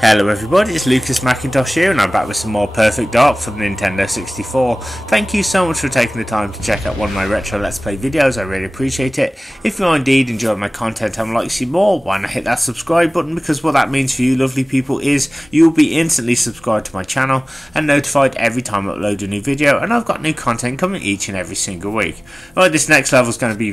Hello everybody, it's Lucas Mackintosh here and I'm back with some more Perfect Dark for the Nintendo 64. Thank you so much for taking the time to check out one of my retro Let's Play videos, I really appreciate it. If you are indeed enjoying my content and would like to see more, why not hit that subscribe button because what that means for you lovely people is you'll be instantly subscribed to my channel and notified every time I upload a new video and I've got new content coming each and every single week. Right, this next level is going to be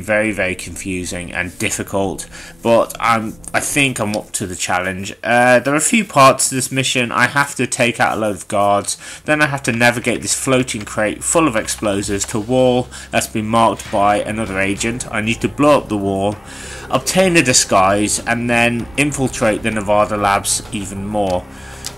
very very confusing and difficult but I'm, I think I'm up to the challenge. Uh, there are a few parts to this mission. I have to take out a load of guards. Then I have to navigate this floating crate full of explosives to a wall that's been marked by another agent. I need to blow up the wall, obtain a disguise, and then infiltrate the Nevada labs even more.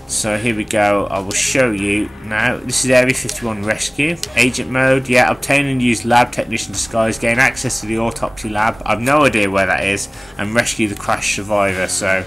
So here we go, I will show you now. This is Area 51 Rescue. Agent mode, yeah, obtain and use lab technician disguise, gain access to the autopsy lab. I've no idea where that is, and rescue the crash survivor. So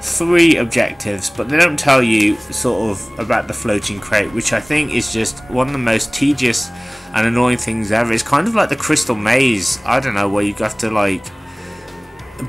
three objectives, but they don't tell you sort of about the floating crate, which I think is just one of the most tedious and annoying things ever. It's kind of like the crystal maze. I don't know where you have to like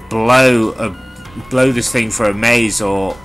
blow a blow this thing for a maze or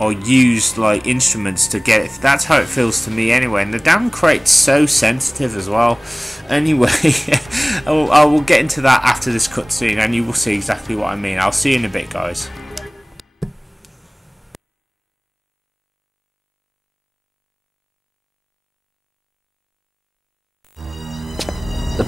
or use like instruments to get it. That's how it feels to me anyway. And the damn crate's so sensitive as well. Anyway, I, will, I will get into that after this cutscene and you will see exactly what I mean. I'll see you in a bit guys.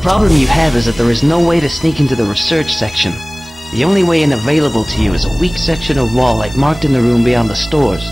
Problem you have is that there is no way to sneak into the research section. The only way in available to you is a weak section of wall like marked in the room beyond the stores.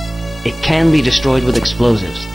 It can be destroyed with explosives.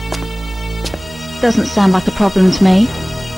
Doesn't sound like a problem to me.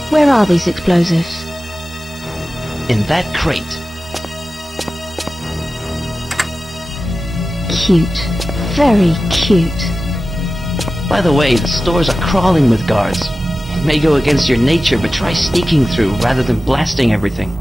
Where are these explosives? In that crate. Cute. Very cute. By the way, the stores are crawling with guards. It may go against your nature, but try sneaking through rather than blasting everything.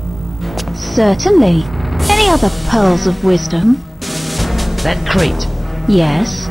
Certainly. Any other pearls of wisdom? That crate. Yes.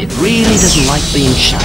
It really doesn't like being shot.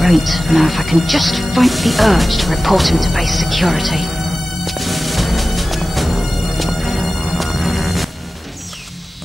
Right, now if I can just fight the urge to report him to base security.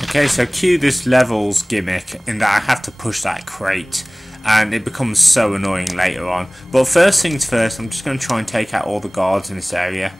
Okay, so cue this levels gimmick in that I have to push that crate and it becomes so annoying later on. But first things first, I'm just going to try and take out all the guards in this area.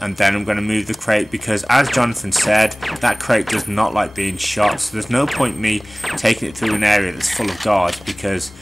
And then I'm going to move the crate because as Jonathan said, that crate does not like being shot. So there's no point me taking it through an area that's full of guards because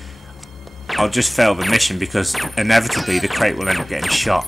I'll just fail the mission because inevitably the crate will end up getting shot.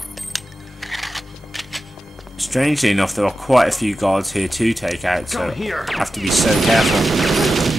Strangely enough, there are quite a few guards here to take out, so I have to be so careful.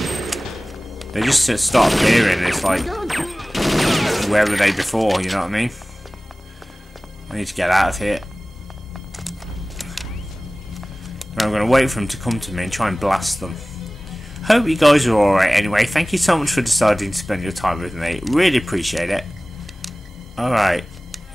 They just start appearing, it's like, where were they before, you know what I mean? I need to get out of here. I'm going to wait for them to come to me and try and blast them. Hope you guys are alright anyway. Thank you so much for deciding to spend your time with me. Really appreciate it. Alright.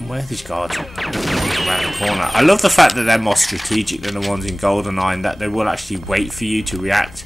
Where are these guards? Around the corner. I love the fact that they're more strategic than the ones in GoldenEye and that they will actually wait for you to react.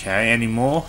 Okay, any more?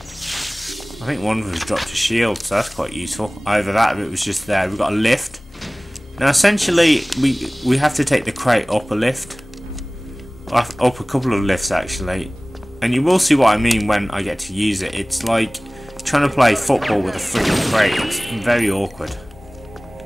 I think one of them's dropped a shield, so that's quite useful. Either that or it was just there. We've got a lift. Now, essentially, we we have to take the crate up a lift. Up a couple of lifts, actually. And you will see what I mean when I get to use it. It's like trying to play football with a freaking crate. It's very awkward.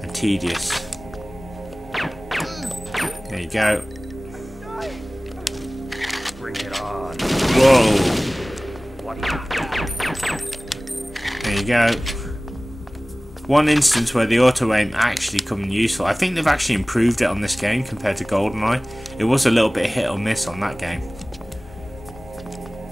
And tedious. There you go. Whoa. There you go. One instance where the auto aim actually come useful. I think they've actually improved it on this game compared to GoldenEye. It was a little bit hit or miss on that game.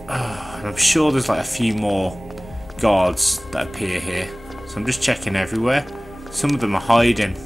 Uh, I'm sure there's like a few more guards that appear here. So I'm just checking everywhere. Some of them are hiding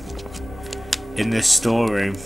in this storeroom.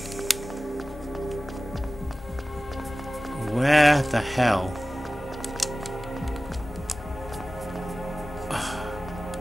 Where the hell?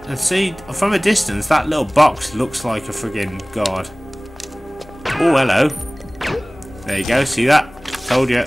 And see, from a distance, that little box looks like a friggin' guard. Oh, hello. There you go, see that? Told you.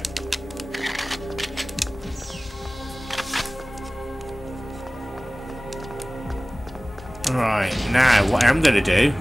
Right, now what I'm going to do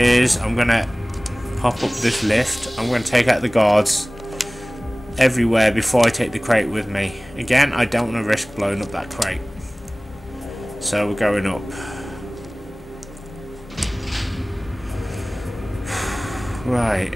is I'm going to pop up this lift. I'm going to take out the guards everywhere before I take the crate with me. Again, I don't want to risk blowing up that crate. So we're going up. Right.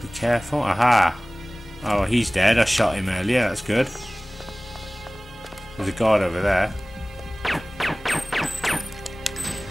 Be careful. Aha. Oh, he's dead. I shot him earlier. That's good. There's a guard over there.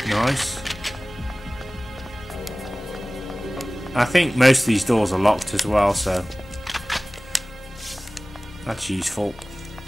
Nice. I think most of these doors are locked as well, so that's useful.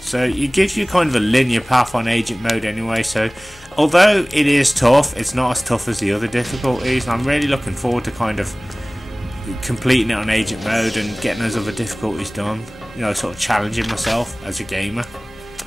So it gives you kind of a linear path on agent mode anyway, so although it is tough, it's not as tough as the other difficulties, and I'm really looking forward to kind of completing it on agent mode and getting those other difficulties done. You know, sort of challenging myself as a gamer.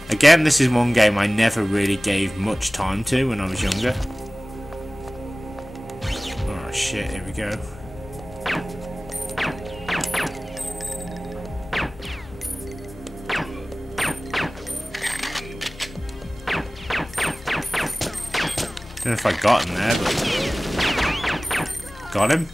Again, this is one game I never really gave much time to when I was younger. Oh shit, here we go. Don't know if I got him there, but... Got him?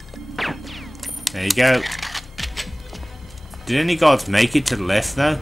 There you go. Did any guards make it to the lift, though?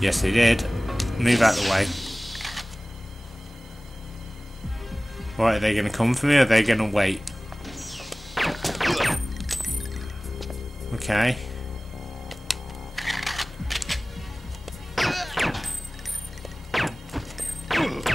Yes, they did. Move out the way. What, are they going to come for me or are they going to wait? Okay.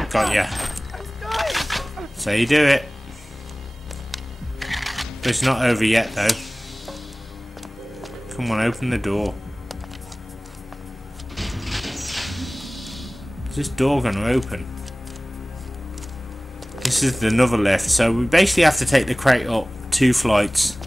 Got ya. So you do it. But it's not over yet though. Come on, open the door. Is this door going to open? This is the another lift. So we basically have to take the crate up two flights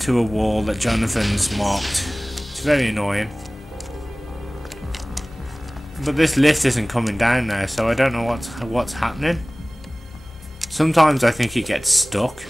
to a wall that Jonathan's marked. It's very annoying. But this lift isn't coming down now, so I don't know what's what's happening. Sometimes I think it gets stuck.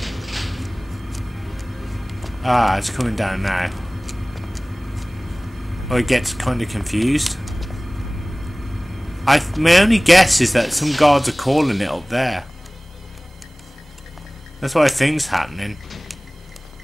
Ah, it's coming down now. Or it gets kind of confused. I my only guess is that some guards are calling it up there. That's why things happening.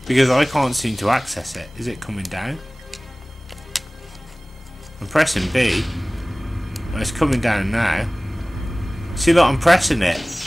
Because I can't seem to access it. Is it coming down? I'm pressing B. Oh, it's coming down now. See look, I'm pressing it.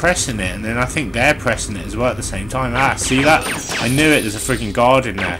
Pressing it and then I think they're pressing it as well at the same time. Ah, see that? I knew it, there's a freaking guard in there.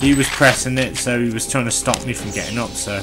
He was pressing it so he was trying to stop me from getting up so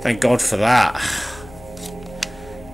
thank god for that.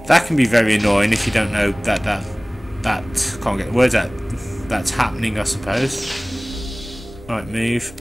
That can be very annoying if you don't know that that that can't get the words out. That's happening, I suppose. Right, move.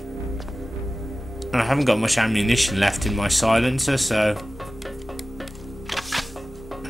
And I haven't got much ammunition left in my silencer, so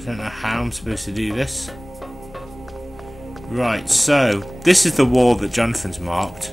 don't know how I'm supposed to do this. Right, so this is the wall that Jonathan's marked.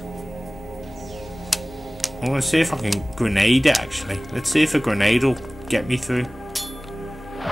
I want to see if I can grenade it actually. Let's see if a grenade will get me through.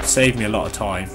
Save me a lot of time.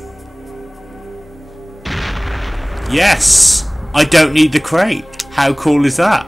Yes! I don't need the crate. How cool is that?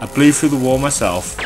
I blew through the wall myself.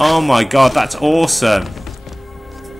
Oh my god, that's awesome.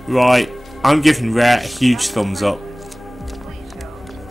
Right, I'm giving Rare a huge thumbs up.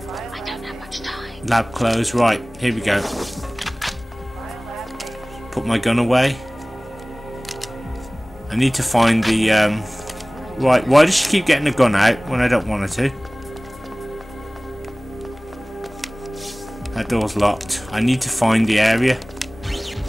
I don't have much time. Lab closed. Right, here we go. Put my gun away. I need to find the... Um, right, why does she keep getting the gun out when I don't want her to? That door's locked. I need to find the area.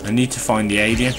I need to find the alien.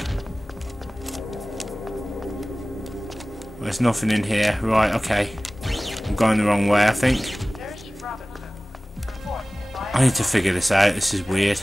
There's nothing in here. Right, okay. I'm going the wrong way, I think. I need to figure this out. This is weird.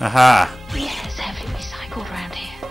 Aha! Yes, heavy recycled around here.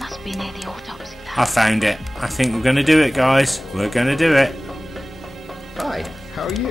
Must be near the autopsy I found it. I think we're going to do it, guys. We're going to do it. Hi, how are you?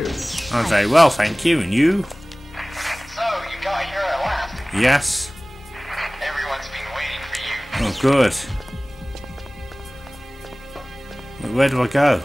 I'm very well, thank you. And you? So, you got here at last. Yes. Oh, good. Where do I go?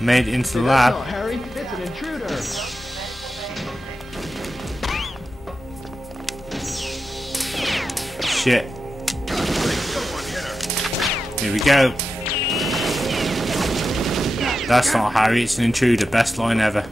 Made into the lab. Shit. Here we go. That's not Harry, it's an intruder. Best line ever.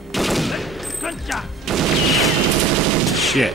Shit.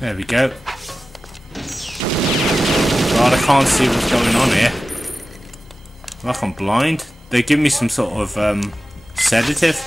There we go. God, I can't see what's going on here. Like I'm blind. They give me some sort of um, sedative.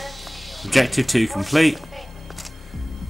Objective 2 complete.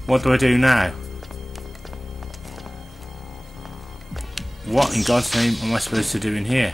What do I do now? What in God's name am I supposed to do in here?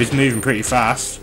He's moving pretty fast.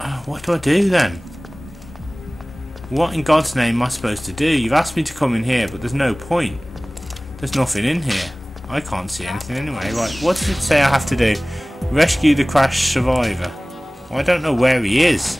Oh, what do I do then? What in God's name am I supposed to do? You've asked me to come in here, but there's no point. There's nothing in here. I can't see anything anyway. Right, what does it say I have to do? Rescue the crash survivor. Well, I don't know where he is.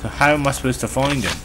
So how am I supposed to find him?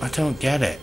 I don't get it.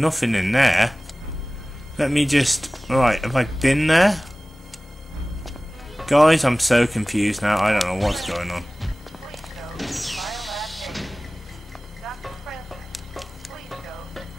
Nothing in there. Let me just... Right, have I been there? Guys, I'm so confused now. I don't know what's going on.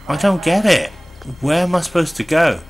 I don't get it. Where am I supposed to go?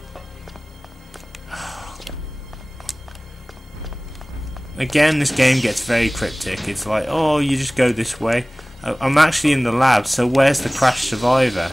Again, this game gets very cryptic. It's like, oh, you just go this way. I'm actually in the lab, so where's the crash survivor?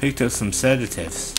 Picked up some sedatives.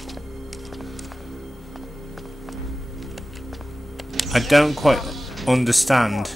I don't quite understand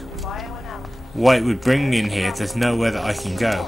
why it would bring me in here there's nowhere that I can go.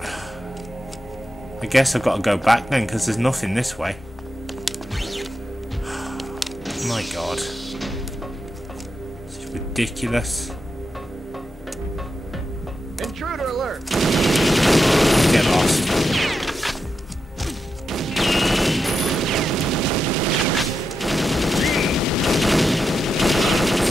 I guess I've got to go back then because there's nothing this way. My god. This is ridiculous.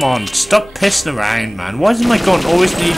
Come on. Stop pissing around, man. Why does my gun always need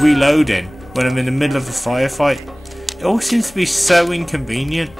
reloading when I'm in the middle of a firefight? It all seems to be so inconvenient.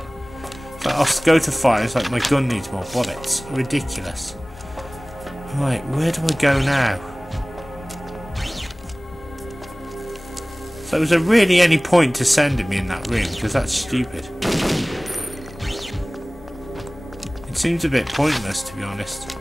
Like I'll go to fire, it's like my gun needs more bullets. Ridiculous. Right, where do I go now? So was there really any point to sending me in that room? Because that's stupid. It seems a bit pointless, to be honest.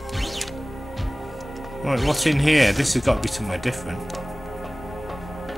Right, what's in here? This has got to be somewhere different.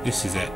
This is it.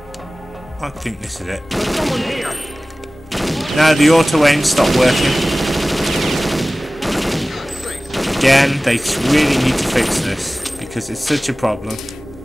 I think this is it. There's someone here. Now the auto aim stopped working. Again, they really need to fix this because it's such a problem.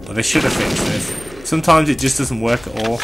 But they should have fixed this. Sometimes it just doesn't work at all.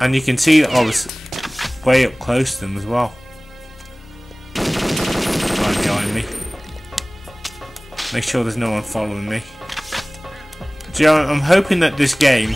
And you can see that I was way up close to them as well. Make sure there's no one following me. Do you know, I'm hoping that this game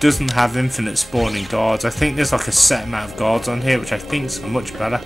doesn't have infinite spawning guards. I think there's like a set amount of guards on here, which I think is much better.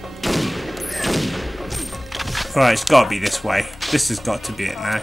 Right, it's got to be this way. This has got to be it now.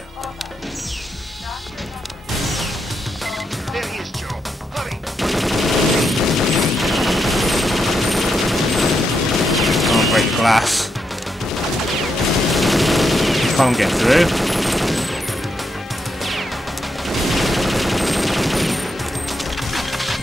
There he is, Joe. Hurry. Can't break the glass. Can't get through.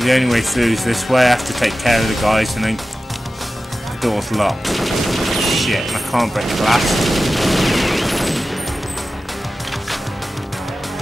The only way through is this way. I have to take care of the guys and then the door's locked. Shit, and I can't break the glass.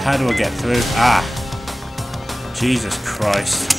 How do I get through? Ah. Jesus Christ.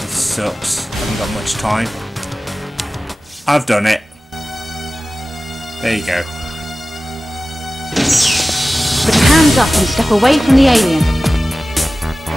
This sucks. I haven't got much time. I've done it. There you go. Put your hands up and step away from the alien.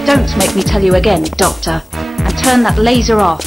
Don't make me tell you again, Doctor. And turn that laser off.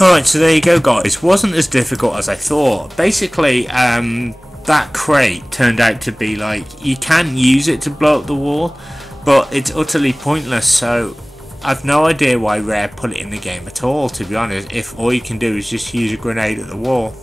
Alright, so there you go guys. Wasn't as difficult as I thought. Basically, um, that crate turned out to be like you can use it to blow up the wall, but it's utterly pointless. So I've no idea why Rare put it in the game at all. To be honest, if all you can do is just use a grenade at the wall,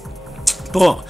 but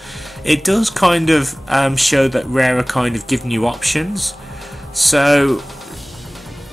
it does kind of um, show that Rare are kind of giving you options. So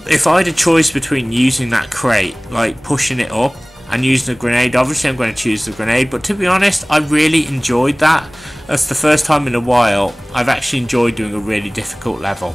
if I had a choice between using that crate, like pushing it up and using a grenade, obviously I'm going to choose the grenade. But to be honest, I really enjoyed that. That's the first time in a while I've actually enjoyed doing a really difficult level.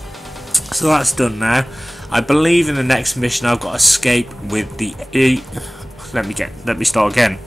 So that's done now. I believe in the next mission I've got escape with the E. Let me get. Let me start again.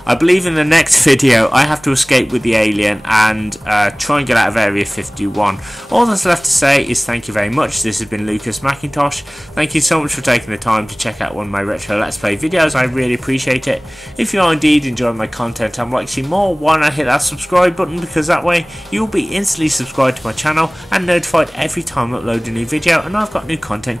I believe in the next video I have to escape with the alien and uh, try and get out of Area 51. All that's left to say is thank you very much. This has been Lucas Mackintosh. Thank you so much for taking the time to check out one of my retro Let's Play videos. I really appreciate it. If you are indeed enjoying my content and like to see more, why not hit that subscribe button because that way you'll be instantly subscribed to my channel and notified every time I upload a new video and I've got new content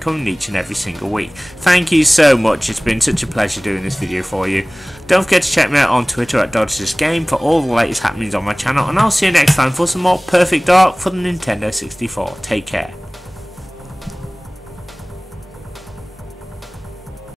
coming each and every single week. Thank you so much. It's been such a pleasure doing this video for you. Don't forget to check me out on Twitter at DodgeThisGame for all the latest happenings on my channel, and I'll see you next time for some more Perfect Dark for the Nintendo 64. Take care.